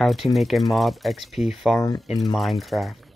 How to make a mob XP farm in Minecraft.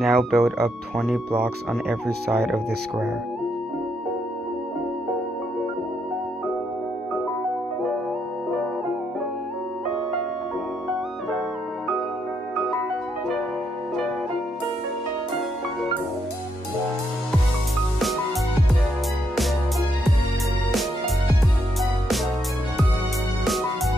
Now build up 20 blocks on every side of the square.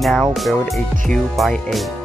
Now build a 2 by 8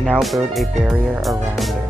Now build a barrier around it.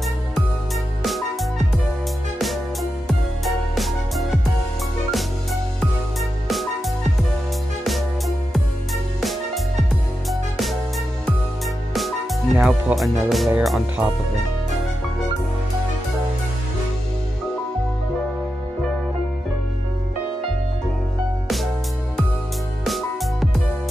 Now put another layer on top of it.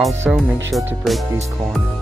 Also make sure to break these corners.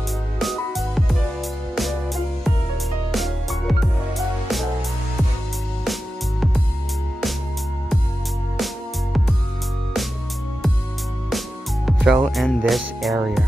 Fill in this area.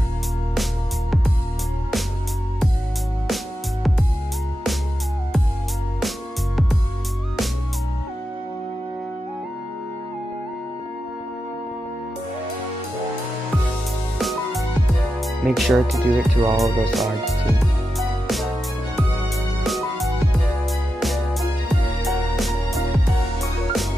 Make sure to do it to all of the sides too.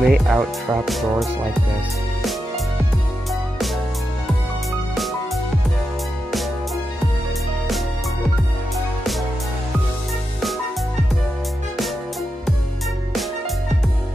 Lay out trap trapdoors like this.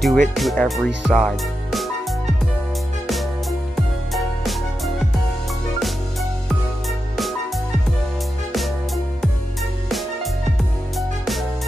Do it to every side.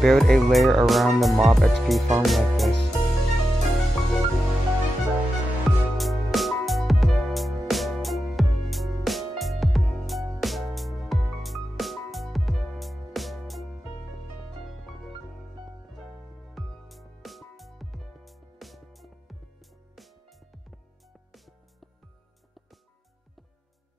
Build a layer around the mob XP farm like this.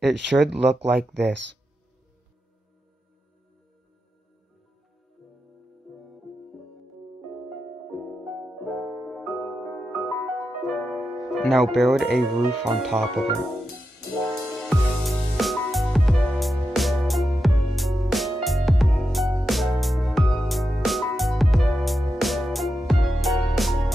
It should look like this. Now build a roof on top of it.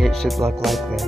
It should look like this.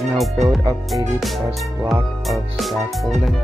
Now build up 80 plus block of scaffolding.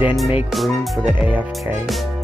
Then make room for the AFK.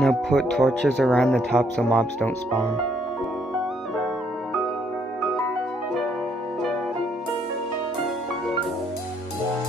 Now put torches around the top so mobs don't spawn.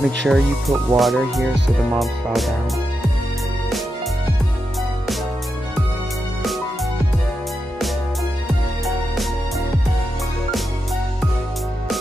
Make sure you put water here so the mobs fall down.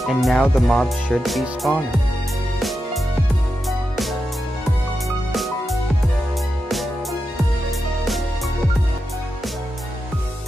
And now the mobs should be spawning.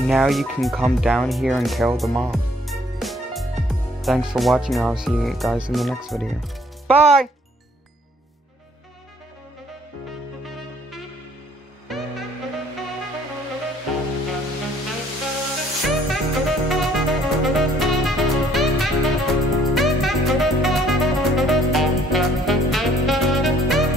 Now you can come down here and kill the mob. Thanks for watching, I'll see you guys in the next video. Bye!